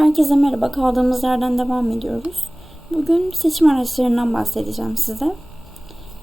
Herkese merhaba. Kaldığımız yerden devam ediyoruz. Bugün seçim araçlarından bahsedeceğim size.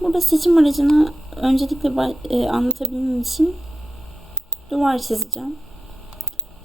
Burada seçim aracını öncelikle e, anlatabilmem için duvar çizeceğim.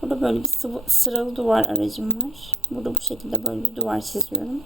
Burada böyle bir sıralı duvar aracım var. Burada bu şekilde böyle bir duvar çiziyorum.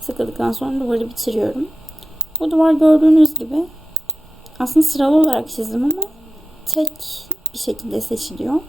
Sıkıldıktan sonra duvarı bitiriyorum. Bu duvar gördüğünüz gibi aslında sıralı olarak çizdim ama tek bir şekilde seçiliyor.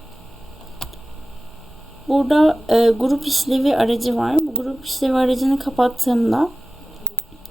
Burada e, grup işlevi aracı var. Bu grup işlevi aracını kapattığımda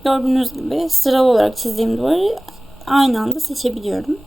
gördüğünüz gibi sıralı olarak çizdiğim duvarı aynı anda seçebiliyorum.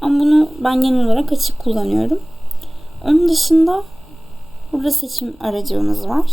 Ama bunu ben genel olarak açık kullanıyorum. Onun dışında burada seçim aracımız var.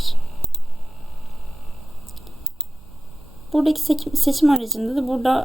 Buradaki seçim, aracında da burada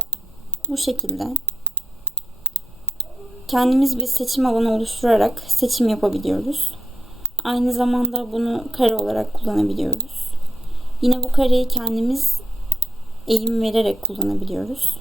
bu şekilde kendimiz bir seçim alanı oluşturarak seçim yapabiliyoruz. Aynı zamanda bunu kare olarak kullanabiliyoruz. Yine bu kareyi kendimiz eğim vererek kullanabiliyoruz.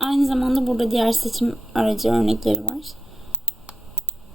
Aynı zamanda burada diğer seçim aracı örnekleri var.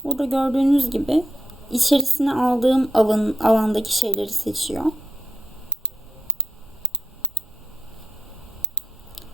Burada gördüğünüz gibi içerisine aldığım alan, alandaki şeyleri seçiyor.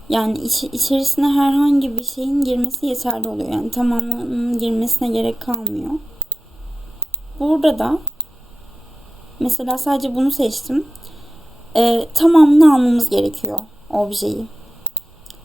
Yani iç, içerisine herhangi bir şeyin girmesi yeterli oluyor. Yani tamamının girmesine gerek kalmıyor. Burada da mesela sadece bunu seçtim. Ee, tamamını almamız gerekiyor objeyi.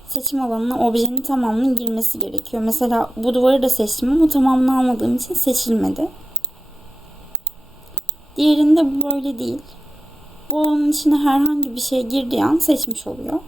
Seçim alanına objenin tamamının girmesi gerekiyor. Mesela bu duvarı da seçtim ama tamamını almadığım için seçilmedi. Diğerinde bu böyle değil. Bu alanın içine herhangi bir şey girdiği an seçmiş oluyor.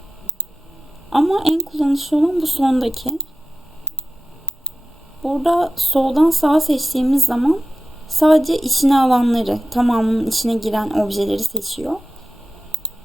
Ama en kullanışlı olan bu sondaki. Burada soldan sağa seçtiğimiz zaman sadece içine alanları, tamamının içine giren objeleri seçiyor.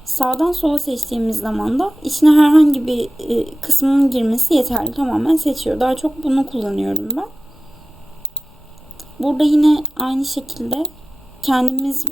Sağdan sola seçtiğimiz zaman da içine herhangi bir e, kısmının girmesi yeterli. Tamamen seçiyor. Daha çok bunu kullanıyorum ben. Burada yine aynı şekilde kendimiz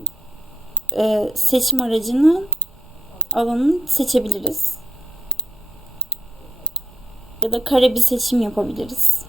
e, seçim aracının alanını seçebiliriz ya da kare bir seçim yapabiliriz.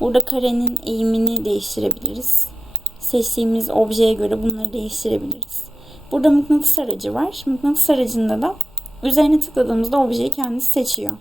Burada karenin eğimini değiştirebiliriz. Seçtiğimiz objeye göre bunları değiştirebiliriz. Burada mıknatıs aracı var. Mıknatıs aracında da üzerine tıkladığımızda objeyi kendisi seçiyor.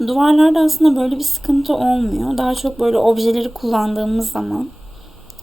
Duvarlarda aslında böyle bir sıkıntı olmuyor. Daha çok böyle objeleri kullandığımız zaman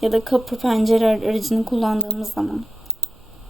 ya da kapı pencere aracını kullandığımız zaman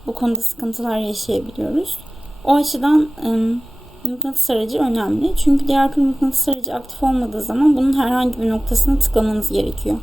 bu konuda sıkıntılar yaşayabiliyoruz. O açıdan ım, mıknatıs aracı önemli. Çünkü diğer türlü mıknatıs aracı aktif olmadığı zaman bunun herhangi bir noktasına tıklamanız gerekiyor.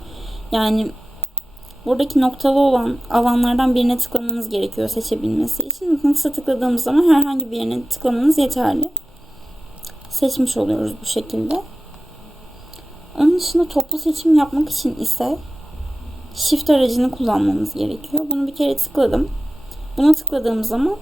Yani buradaki noktalı olan alanlardan birine tıklamanız gerekiyor seçebilmesi için. Mıknatısa tıkladığımız zaman herhangi bir yerine tıklamanız yeterli. Seçmiş oluyoruz bu şekilde. Onun dışında toplu seçim yapmak için ise Shift aracını kullanmamız gerekiyor. Bunu bir kere tıkladım. Buna tıkladığım zaman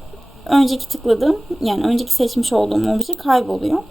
önceki tıkladığım yani önceki seçmiş olduğum obje kayboluyor.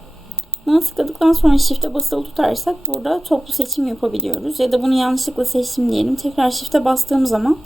Buna tıkladıktan sonra shift'e basılı tutarsak burada toplu seçim yapabiliyoruz. Ya da bunu yanlışlıkla seçtim diyelim. Tekrar shift'e bastığım zaman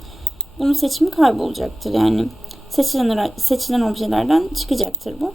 bunun seçimi kaybolacaktır. Yani seçilen, seçilen objelerden çıkacaktır bu.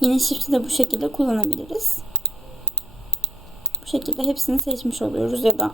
Yine shift'i de bu şekilde kullanabiliriz. Bu şekilde hepsini seçmiş oluyoruz ya da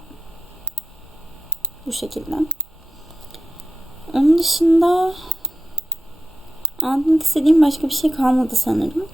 bu şekilde. Onun dışında Anlatmak istediğim başka bir şey kalmadı sanırım.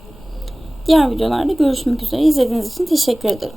Diğer videolarda görüşmek üzere. İzlediğiniz için teşekkür ederim.